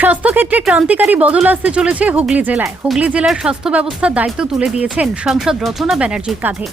স্বাস্থ্যক্ষেত্রে ক্রান্তিকারী বদল আসতে চলেছে হুগলি জেলায়। হুগলি জেলার স্বাস্থ্য ব্যবস্থার দায়িত্ব তুলে দিয়েছেন সাংসদ রচনা ব্যানার্জির কাঁধে।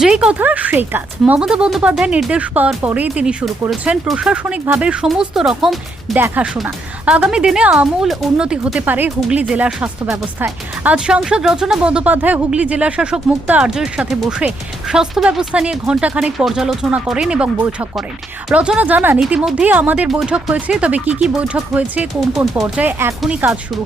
যেই কথা, সেই কাজ। মমতা বন্দ্যোপাধ্যায়ের নির্দেশ পাওয়ার পরেই তিনি শুরু করেছেন প্রশাসনিকভাবে সমস্ত রকম দেখাশোনা। আগামী দিনে আমূল উন্নতি হতে পারে হুগলি জেলার স্বাস্থ্য ব্যবস্থায়। আজ সাংসদ রচনা বন্দ্যোপাধ্যায় হুগলি জেলা শাসক মুক্তা আর্যের সাথে বসে স্বাস্থ্য ব্যবস্থা নিয়ে ঘণ্টাখানেক পর্যালোচনা করেন এবং বৈঠক করেন। রচনা জানান, ইতিমধ্যেই আমাদের বৈঠক হয়েছে, তবে কি কি বৈঠক হয়েছে, কোন কোন পর্যায়ে এখনই কাজ শুরু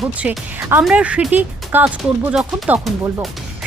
হচ্ছে। আমরা সেটি কাজ করব যখন তখন বলব।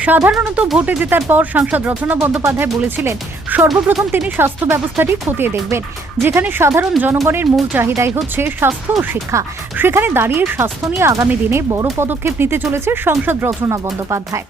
সাধারণত ভোটে জেতার পর সাংসদ রচনা বন্দ্যোপাধ্যায় বলেছিলেন, সর্বপ্রথম তিনি স্বাস্থ্য ব্যবস্থাটি খতিয়ে দেখবেন। যেখানে সাধারণ জনগণের মূল চাহিদাই হচ্ছে স্বাস্থ্য ও শিক্ষা। সেখানে দাঁড়িয়ে স্বাস্থ্য নিয়ে আগামী দিনে বড় পদক্ষেপ নিতে চলেছে সাংসদ Rachna Bandyopadhyay.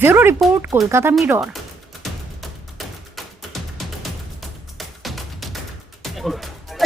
Bureau report, Kolkata Mirror.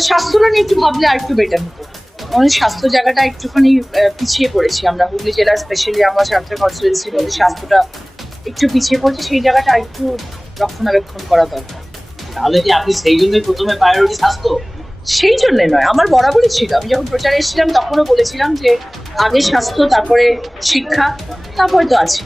স্বাস্থ্যটা নিয়ে একটু ভাবলে আর একটু বেটার হতো। আমাদের স্বাস্থ্য জায়গাটা একটুখানি পিছিয়ে পড়েছি আমরা। হুগলি জেলা স্পেশালি আমার স্বাস্থ্য কনস্টিটুয়েন্সির মধ্যে স্বাস্থ্যটা একটু পিছিয়ে পড়েছে সেই জায়গাটা একটু রক্ষণাবেক্ষণ করা দরকার। তাহলে কি আপনি সেই জন্যই প্রথমে প্রায়োরিটি স্বাস্থ্য? সেই জন্য নয় আমার বরাবরই ছিল। আমি যখন প্রচারে এসেছিলাম তখনও বলেছিলাম যে আগে স্বাস্থ্য তারপরে শিক্ষা তারপরে তো আছে।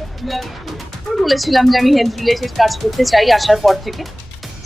বলেছিলাম যে আমি হেলথ রিলেটেড কাজ করতে চাই আসার পর থেকে।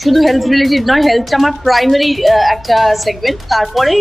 শুধু হেলথ রিলেটেড নয় হেলথটা আমার প্রাইমারি একটা সেগমেন্ট তারপরেই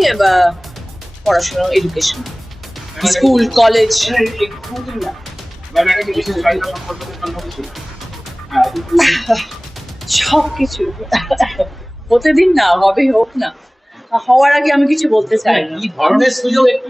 পড়াশোনা এডুকেশন স্কুল কলেজ সব কিছু? প্রতিদিন না হবে হোক না। হওয়ার আগে আমি কিছু বলতে চাই না। কি ধরনের সুযোগ একটু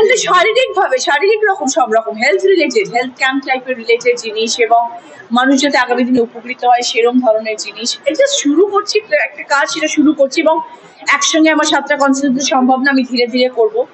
যদি শারীরিক ভাবে শারীরিক রকম সব রকম হেলথ রিলেটেড হেলথ ক্যাম্প টাইপের রিলেটেড জিনিস এবং মানুষ যাতে আগামী দিনে উপকৃত হয় সেরকম ধরনের জিনিস। এটা শুরু করছি একটা- কাজ সেটা শুরু করছি এবং একসঙ্গে আমার সাতটা কনসেন্ট্রেট সম্ভব না আমি ধীরে ধীরে করব।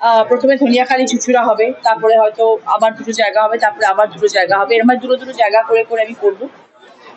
আহ, প্রথমে ধনিয়াখালি চুচুড়া হবে তারপরে হয়তো আবার দুটো জায়গা হবে তারপরে আবার দুটো জায়গা হবে। এরকম দুটো দুটো জায়গা করে করে আমি করব।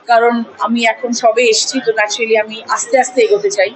কারণ আমি এখন সবে এসেছি তো ন্যাচারালি আমি আস্তে আস্তে এগোতে চাই।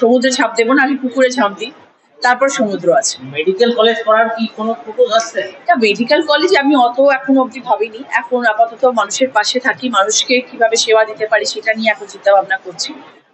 সমুদ্রে ঝাঁপ দেবো না আমি পুকুরে ঝাঁপ দিই। তারপর সমুদ্র আছে। মেডিকেল কলেজ করার কি কোনো প্রপোজ আসছে এটা মেডিকেল কলেজ আমি অত এখন অবধি ভাবিনি। এখন আপাতত মানুষের পাশে থাকি মানুষকে কীভাবে সেবা দিতে পারি সেটা নিয়ে এখন চিন্তা ভাবনা করছি।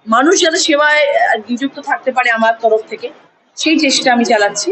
মানুষ যাতে সেবায় নিযুক্ত থাকতে পারে আমার তরফ থেকে সেই চেষ্টা আমি চালাচ্ছি।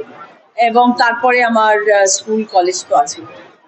এবং তারপরে আমার স্কুল কলেজ তো আছে।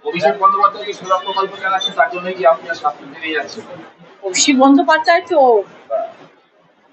অভিষেক বন্দ্যোপাধ্যায় যে সোলার প্রকল্প চালাচ্ছে? তার জন্যই কি আপনি স্বাস্থ্য থেকে যাচ্ছে অভিষেক বন্দ্যোপাধ্যায় তো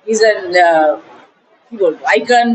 ইজ কি বলব আইকন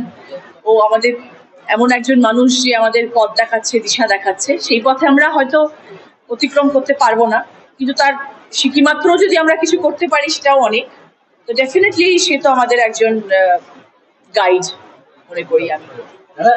ও আমাদের এমন একজন মানুষ যে আমাদের পথ দেখাচ্ছে দিশা দেখাচ্ছে। সেই পথে আমরা হয়তো অতিক্রম করতে পারব না। কিন্তু তার সিকিমাত্র যদি আমরা কিছু করতে পারি সেটাও অনেক। তো ডেফিনেটলি সে তো আমাদের একজন গাইড মনে করি আমি। দাদা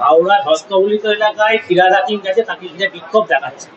হাওড়া হস্তগলিত এলাকায় ফিরাদ হাকিম গেছে তাকে বিক্ষোভ দেখাচ্ছে।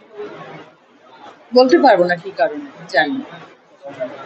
বলতে পারব না কি কারণে জানি না।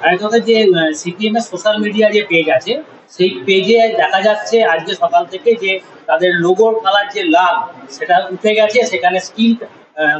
আর কথা যে সিপিএম এর সোশ্যাল মিডিয়া যে পেজ আছে সেই পেজে দেখা যাচ্ছে আজকে সকাল থেকে যে তাদের লোগোর কালার যে লাল সেটা উঠে গেছে সেখানে স্কিন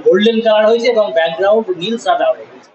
গোল্ডেন কালার হয়েছে এবং ব্যাকগ্রাউন্ড নীল সাদা হয়ে গেছে।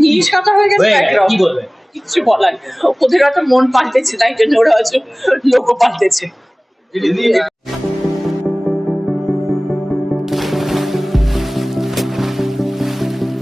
নীল সাদা হয়ে গেছে। কি বলবেন কিচ্ছু বলার ওদের হয়তো মন পাল্টেছে তাই জন্য ওরা হয়তো লোকও পাল্টেছে।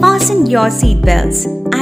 Fasten your seatbelts